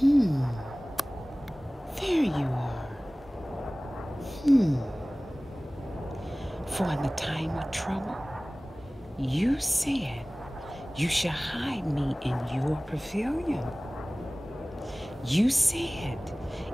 Hmm. There you are. Hmm. For in the time of trouble, you said, You shall hide me in your pavilion. You said,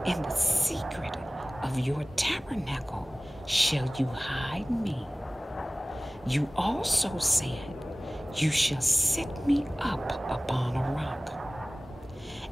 In the secret of your tabernacle shall you hide me. You also said, You shall set me up upon.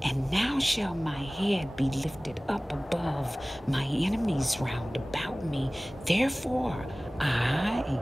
And now shall my head be lifted up above my enemies round about me. Therefore, I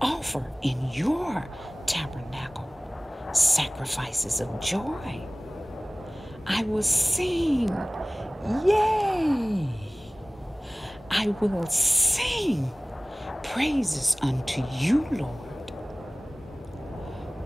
offer in your tabernacle sacrifices of joy. I will sing, yea! I will sing praises unto you, Lord.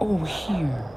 Oh, hear,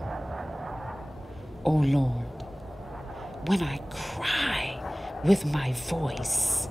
O Lord, when I cry with my voice.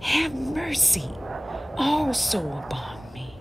Have mercy also upon me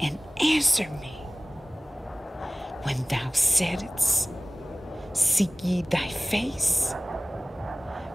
and answer me. When thou saidst, Seek ye thy face,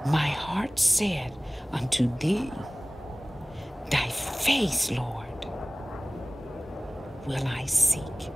my heart said unto thee, Thy face, Lord, will I seek.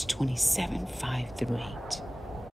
Psalms 27 5 through 8.